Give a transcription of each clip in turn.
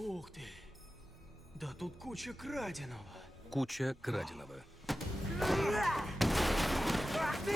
Ух ты! Да тут куча краденого. Куча краденого. Ах ты!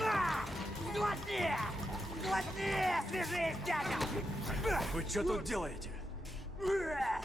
На! Глотни! Глотни! Свяжись, дятел! Вы что тут делаете?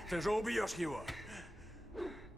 Ты же убьешь его.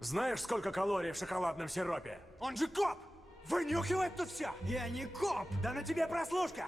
Знаешь, сколько калорий в шоколадном сиропе? Он же коп! Вынюхивает тут все! Я не коп! Да на тебе прослушка!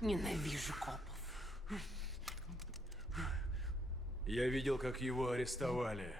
Ненавижу копов. Я видел, как его арестовали.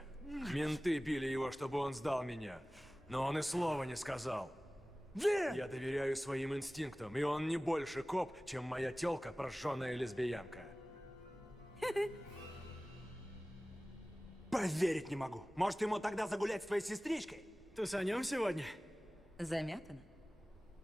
Менты били его, чтобы он сдал меня. Но он и слова не сказал. Я доверяю своим инстинктам, и он не больше коп, чем моя телка, прожженная лесбиянка. Поверить не могу. Может, ему тогда загулять с твоей сестричкой? Тусанем сегодня? Замятано?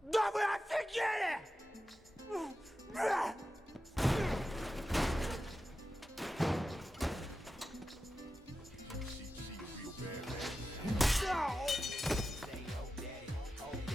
Да вы офигели!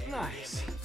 Nice.